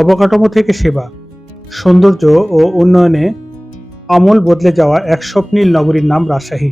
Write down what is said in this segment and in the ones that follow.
অবকাঠামো থেকে সেবা, সৌন্দর্য ও উন্নয়নে আমল বদলে যাওয়া এক স্বপ্নীল নগরীর নাম রাজশাহী।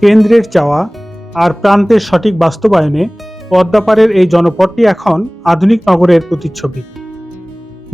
কেন্দ্রের চাওয়া আর প্রান্তের সঠিক বাস্তবায়নে পদ্মাপাড়ের এই জনপদটি এখন আধুনিক নগরের প্রতিচ্ছবি।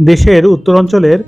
দেশের উত্তরাঞ্চলের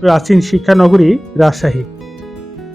প্রাচীন শিক্ষানগরী রাজশাহী।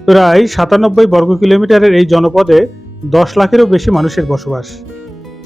প্রায় সাতানব্বই বর্গ কিলোমিটারের এই জনপদে দশ লাখেরও বেশি মানুষের বসবাস।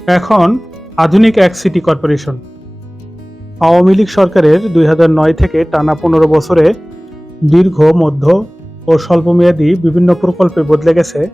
এখন আধুনিক এক সিটি কর্পোরেশন। আওয়ামী লীগ সরকারের দুই হাজার নয় থেকে টানা পনেরো বছরে দীর্ঘ, মধ্য ও স্বল্পমেয়াদী বিভিন্ন প্রকল্পে বদলে গেছে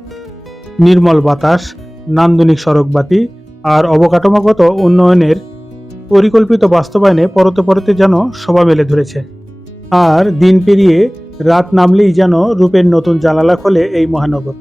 নির্মল বাতাস, নান্দনিক সড়কবাতি আর অবকাঠামোগত উন্নয়নের পরিকল্পিত বাস্তবায়নে পরতে পরতে যেন শোভা মেলে ধরেছে। আর দিন পেরিয়ে রাত নামলেই যেন রূপের নতুন জানালা খোলে এই মহানগর।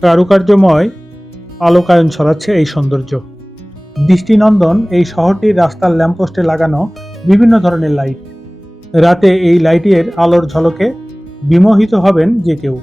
কারুকার্যময় আলোকায়ন ছড়াচ্ছে এই সৌন্দর্য। দৃষ্টিনন্দন এই শহরটির রাস্তার ল্যাম্পপোস্টে লাগানো বিভিন্ন ধরনের লাইট রাতে এই লাইটের আলোর ঝলকে বিমোহিত হবেন যে কেউ।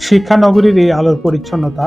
শিক্ষানগরীর এই আলোর পরিচ্ছন্নতা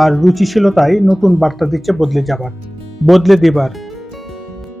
আর রুচিশীলতায় নতুন বার্তা দিচ্ছে বদলে যাবার, বদলে দেবার।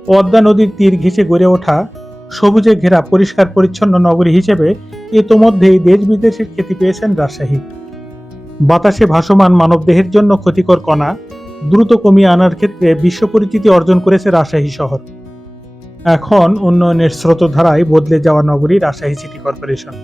পদ্মা নদীর তীর ঘেঁষে গড়ে ওঠা সবুজে ঘেরা পরিষ্কার পরিচ্ছন্ন নগরী হিসেবে ইতোমধ্যেই দেশ বিদেশের খ্যাতি পেয়েছেন রাজশাহী। বাতাসে ভাসমান মানবদেহের জন্য ক্ষতিকর কণা দ্রুত কমিয়ে আনার ক্ষেত্রে বিশ্ব পরিচিতি অর্জন করেছে রাজশাহী শহর। এখন উন্নয়নের স্রোতধারায় বদলে যাওয়া নগরী রাজশাহী সিটি কর্পোরেশন।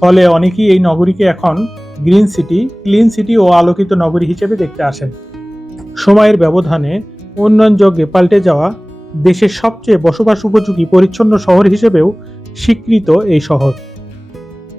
ফলে অনেকেই এই নগরীকে এখন গ্রিন সিটি, ক্লিন সিটি ও আলোকিত নগরী হিসেবে দেখতে আসেন। সময়ের ব্যবধানে উন্নয়নযোগ্যে পাল্টে যাওয়া দেশের সবচেয়ে বসবাস উপযোগী পরিচ্ছন্ন শহর হিসেবেও স্বীকৃত এই শহর।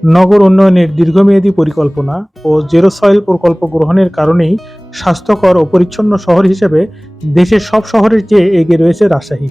নগর উন্নয়নের দীর্ঘমেয়াদী পরিকল্পনা ও জেরো সয়েল প্রকল্প গ্রহণের কারণেই স্বাস্থ্যকর ও পরিচ্ছন্ন শহর হিসেবে দেশের সব শহরের চেয়ে এগিয়ে রয়েছে রাজশাহী।